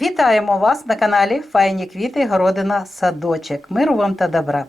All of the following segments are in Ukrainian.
Вітаємо вас на каналі Файні квіти, городина, садочок. Миру вам та добра.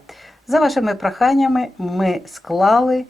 За вашими проханнями ми склали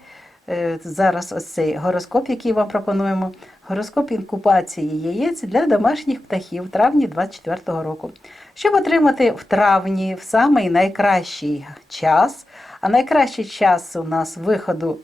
е, зараз ось цей гороскоп, який вам пропонуємо. Гороскоп інкубації яєць для домашніх птахів в травні 2024 року. Щоб отримати в травні в самий найкращий час, а найкращий час у нас виходу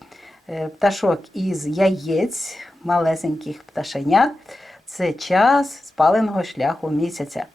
е, пташок із яєць, малесеньких пташенят, це час спаленого шляху місяця.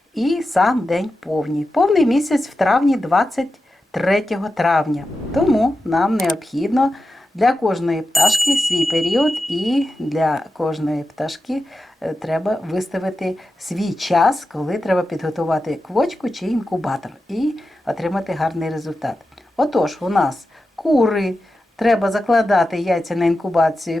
І сам день повній. Повний місяць в травні 23 травня. Тому нам необхідно для кожної пташки свій період, і для кожної пташки е, треба виставити свій час, коли треба підготувати квочку чи інкубатор і отримати гарний результат. Отож, у нас кури. Треба закладати яйця на інкубацію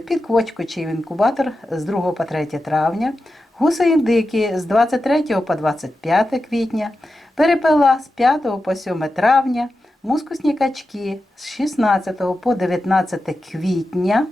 під квочку чи в інкубатор з 2 по 3 травня, гуси-індики з 23 по 25 квітня, перепела з 5 по 7 травня, мускусні качки з 16 по 19 квітня.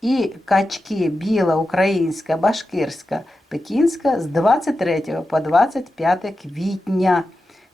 І качки біла, українська, башкирська, пекінська з 23 по 25 квітня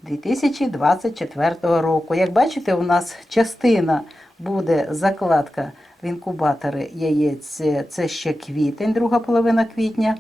2024 року. Як бачите, у нас частина буде закладка в інкубатори яєць, це ще квітень, друга половина квітня.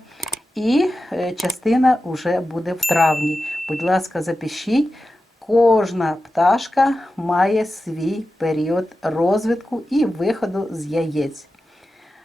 І е, частина вже буде в травні. Будь ласка, запишіть. Кожна пташка має свій період розвитку і виходу з яєць.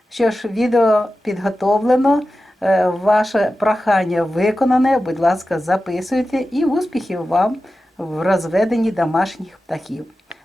Що ж, відео підготовлено, е, ваше прохання виконане. Будь ласка, записуйте і успіхів вам в розведенні домашніх птахів.